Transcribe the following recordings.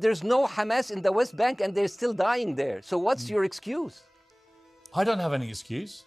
There's no Hamas in the West Bank and they're still dying there. So what's your excuse? I don't have any excuse.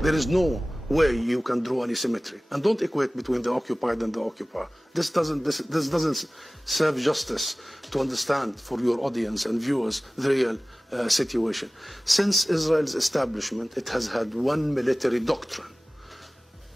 There is no way you can draw any symmetry. And don't equate between the occupied and the occupier. This doesn't, this, this doesn't serve justice to understand for your audience and viewers the real uh, situation. Since Israel's establishment, it has had one military doctrine.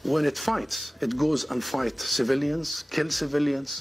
When it fights, it goes and fights civilians, kill civilians.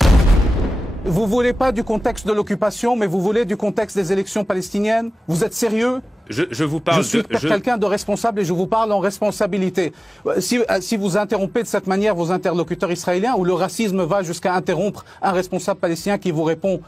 Vous voulez pas du contexte de l'occupation, mais vous voulez du contexte des élections palestiniennes? Vous êtes sérieux? Je, je vous parle je suis de. je- quelqu'un de responsable et je vous parle en responsabilité. Euh, Si, euh, si vous interrompez de cette manière vos interlocuteurs israéliens, ou le racisme va jusqu'à interrompre un responsable palestinien qui vous répond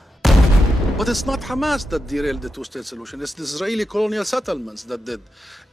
But it's not Hamas that derailed the two-state solution. It's the Israeli colonial settlements that did.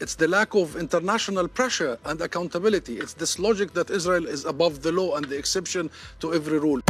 It's the lack of international pressure and accountability. It's this logic that Israel is above the law and the exception to every rule.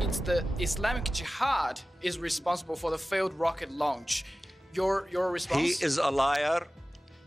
It's the Islamic Jihad is responsible for the failed rocket launch. Your your response? He is a liar.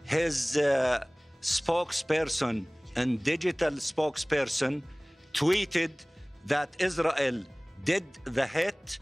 His uh, spokesperson and digital spokesperson tweeted that Israel did the hit,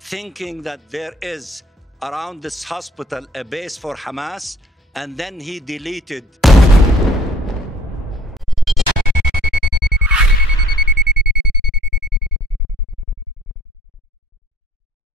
thinking that there is around this hospital a base for Hamas, and then he deleted